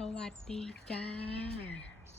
สวัสดีจ้า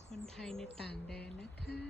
คนไทยในต่างแดนนะคะ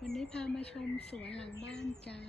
วันนี้พามาชมสวนหลังบ้านจ้า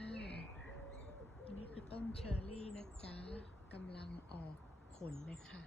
อันนี้คือต้นเชอร์รี่นะจ๊ะกำลังออกผลเลยค่ะ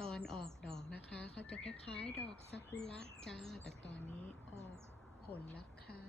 ตอนออกดอกนะคะเขาจะคล้ายๆ ดอกซากุระจ้า แต่ตอนนี้ออกผลแล้วค่ะ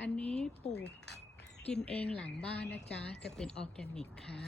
อันนี้ปลูกกินเองหลังบ้านนะจ๊ะ จะเป็นออร์แกนิกค่ะ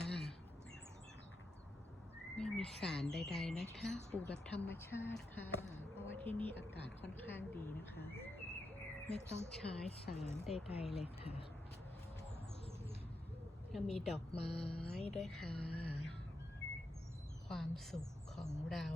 ไม่มีสารใด ๆ นะคะปลูกแบบธรรมชาติค่ะ เพราะว่าที่นี่อากาศค่อนข้างดีนะคะ ไม่ต้องใช้สารใด ๆ เลยค่ะแล้วมีดอกไม้ด้วยค่ะ ความสุขของเรา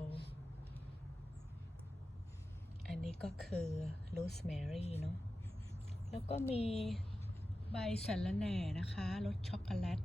อันนี้ก็คือรูสแมรี่เนาะ แล้วก็มีใบสะระแหน่นะคะรสช็อกโกแลต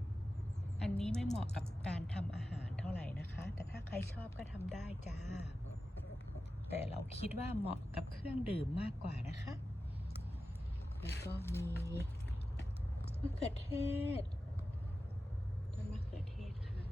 อันนี้ไม่เหมาะกับการทำอาหารเท่าไหร่นะคะ แต่ถ้าใครชอบก็ทำได้จ้า แต่เราคิดว่าเหมาะกับเครื่องดื่มมากกว่านะคะ แล้วก็มีมะเขือเทศต้นมะเขือเทศค่ะ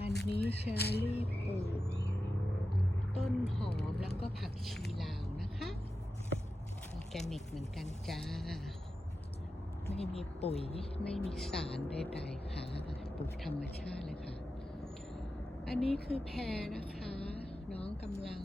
อันนี้เชอร์รี่ปลูกต้นหอมแล้วก็ผักชีลาวนะคะออร์แกนิกเหมือนกันจ้า ไม่มีปุ๋ยไม่มีสารใดๆค่ะปลูกธรรมชาติเลยค่ะ อันนี้คือแพรนะคะ น้องกำลัง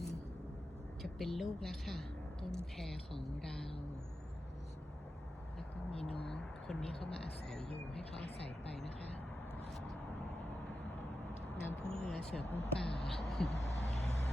จะเป็นลูกแล้วค่ะ ต้นแพรของเรา แล้วก็มีน้องคนนี้เขามาอาศัยอยู่ให้เขาอาศัยไปนะคะ น้ำพึ่งเรือเสือพึ่งป่า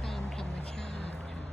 ตามธรรมชาติค่ะ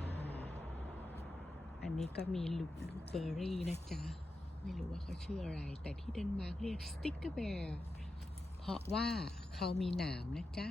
อันนี้ก็มีลูกเบอร์รี่นะจ๊ะ ชื่ออะไร แต่ที่เดนมาร์กเรียกสติ๊กเกอร์แบร์เพราะว่าเขามีหนามนะจ๊ะ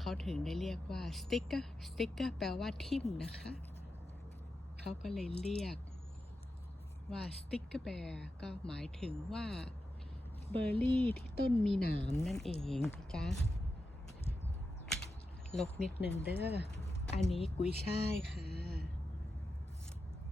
เขาถึงได้เรียกว่าสติ๊กเกอร์สติ๊กเกอร์แปลว่าทิ่มนะคะเขาก็เลยเรียกว่าสติ๊กเกอร์แบร์ก็หมายถึงว่าเบอร์รี่ที่ต้นมีหนามนั่นเองจ๊ะลกนิดนึงเด้อ อันนี้กุยช่ายค่ะ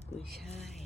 กุยช่าย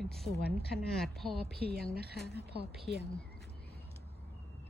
เป็นสวนขนาดพอเพียงนะคะ พอเพียง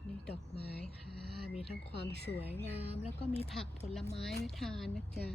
นี่ดอกไม้ค่ะ มีทั้งความสวยงาม แล้วก็มีผักผลไม้ไว้ทานนะจ๊ะ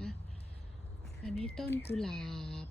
อันนี้ต้นกุหลาบ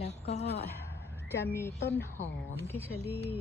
แล้วก็จะมีต้นหอมที่เชอรี่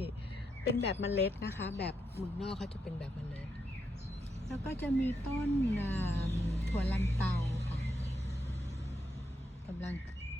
เป็นแบบเมล็ดนะคะ แบบเมืองนอกเขาจะเป็นแบบเมล็ด แล้วก็จะมีต้นถั่วลันเตา กำลัง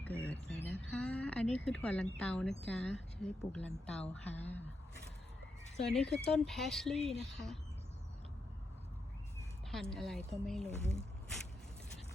เกิดเลยนะคะ อันนี้คือถั่วลันเตานะจ๊ะเชอรี่ปลูกลันเตาค่ะ ส่วนนี้คือต้นแพชลี่นะคะ พันธุ์อะไรก็ไม่รู้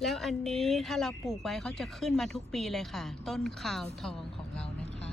แล้วอันนี้ถ้าเราปลูกไว้เขาจะขึ้นมาทุกปีเลยค่ะ ต้นคาวทองของเรานะคะ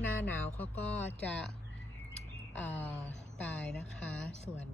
หน้าหนาวเขาก็จะตายนะคะ ส่วน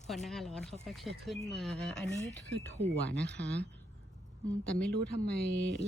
พ อหน้าร้อนเขาก็จะขึ้นมา อันนี้คือถั่วนะคะ แต่ไม่รู้ทำไม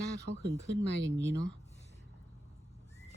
รากเขาขึงขึ้นมาอย่างนี้เนาะ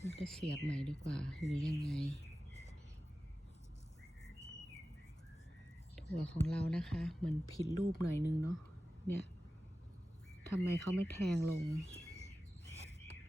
มันก็เสียบใหม่ดีกว่าหรือยังไง ถั่วของเรานะคะเหมือนผิดรูปหน่อยนึงเนาะเนี่ยทำไมเขาไม่แทงลง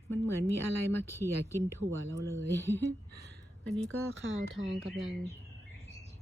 มันเหมือนมีอะไรมาเขี่ยกินถั่วเราเลย อันนี้ก็คาวทองกำลัง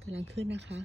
กำลังขึ้นนะคะ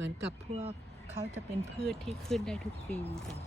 มือนกับพวกเขาจะเป็นพืชที่ขึ้นได้ทุกปีจ้ะ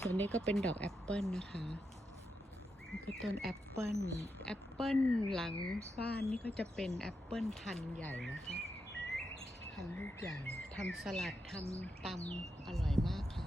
ส่วนนี้ก็เป็นดอกแอปเปิลนะคะนี่คือต้นแอปเปิลแอปเปิลหลังบ้านนี่ก็จะเป็นแอปเปิลพันธุ์ใหญ่นะคะพันธุ์ลูกใหญ่ทำสลัดทำตำอร่อยมากค่ะ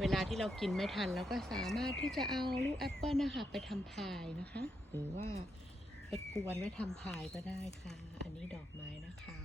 เวลาที่เรากินไม่ทันเราก็สามารถที่จะเอาลูกแอปเปิลนะคะไปทำพายนะคะ หรือว่า ไปกวนไว้ทำพายก็ได้ค่ะ อันนี้ดอกไม้นะคะ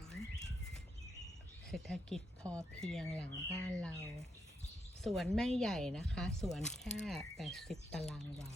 เศรษฐกิจพอเพียงหลังบ้านเรา สวนไม่ใหญ่นะคะ สวนแค่ 80 ตารางวา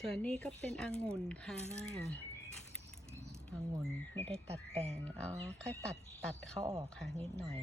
ส่วนนี้ก็เป็นองุ่นค่ะองุ่นไม่ได้ตัดแต่งเอแค่ตัดตัดเขาออกค่ะนิดหน่อย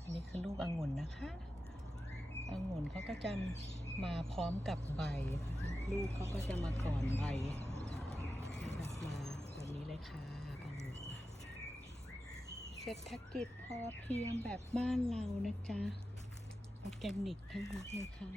อันนี้คือลูกองุ่นนะคะ องุ่นเขาก็จะมาพร้อมกับใบ ลูกเขาก็จะมาก่อนใบมาแบบนี้เลยค่ะองุ่นเศรษฐกิจพอเพียงแบบบ้านเรานะจ๊ะออแกนิกทั้งหมดเลยค่ะ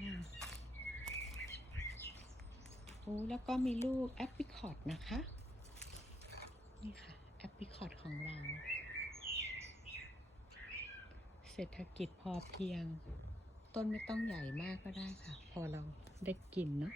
โอ้แล้วก็มีลูกแอปริคอตนะคะ นี่ค่ะแอปริคอตของเรา เศรษฐกิจพอเพียง ต้นไม่ต้องใหญ่มากก็ได้ค่ะ พอเราได้กินเนาะ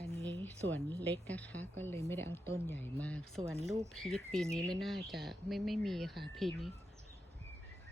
อันนี้สวนเล็กนะคะ ก็เลยไม่ได้เอาต้นใหญ่มาก ส่วนลูกพีชปีนี้ไม่น่าจะไม่ไม่มีค่ะพีนี้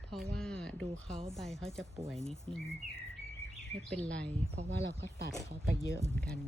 เพราะว่าดูเขาใบเขาจะป่วยนิดนึงไม่เป็นไร เพราะว่าเราก็ตัดเขาไปเยอะเหมือนกัน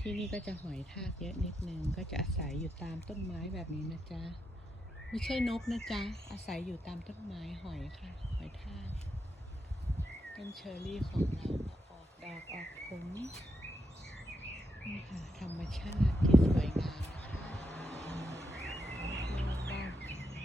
ที่นี่ก็จะหอยทากเยอะนิดนึง ก็จะอาศัยอยู่ตามต้นไม้แบบนี้นะจ๊ะ ไม่ใช่นกนะจ๊ะ อาศัยอยู่ตามต้นไม้หอยค่ะ หอยทากต้นเชอร์รี่ของเราออกดอกออกผลนี่ค่ะธรรมชาติที่สวยงามนะคะรอบบ้านของเรา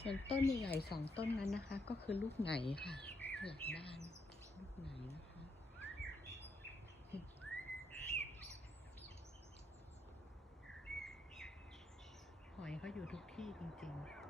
ส่วนต้นใหญ่สองต้นนั้นนะคะ ก็คือลูกไหนค่ะหลังบ้านนะคะ ห อยเขาอยู่ทุกที่จริงๆ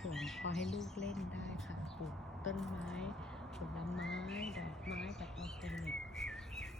สวนพอให้ลูกเล่นได้ค่ะปลูกต้นไม้ผลไม้ดอกไม้แบบออร์แกนิก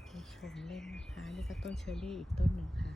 ไปชมเล่นนะคะนี่ก็ต้นเชอรี่อีกต้นหนึ่งค่ะ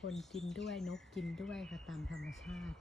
คนกินด้วยนกกินด้วยค่ะตามธรรมชาติ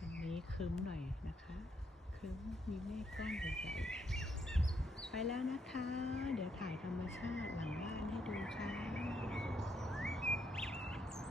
วันนี้ครึ้มหน่อยนะคะครึ้มมีเมฆก้อนใหญ่ๆ ไปแล้วนะคะ เดี๋ยวถ่ายธรรมชาติหลังบ้านให้ดูค่ะ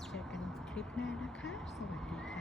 เจอกันคลิปหน้านะคะ สวัสดี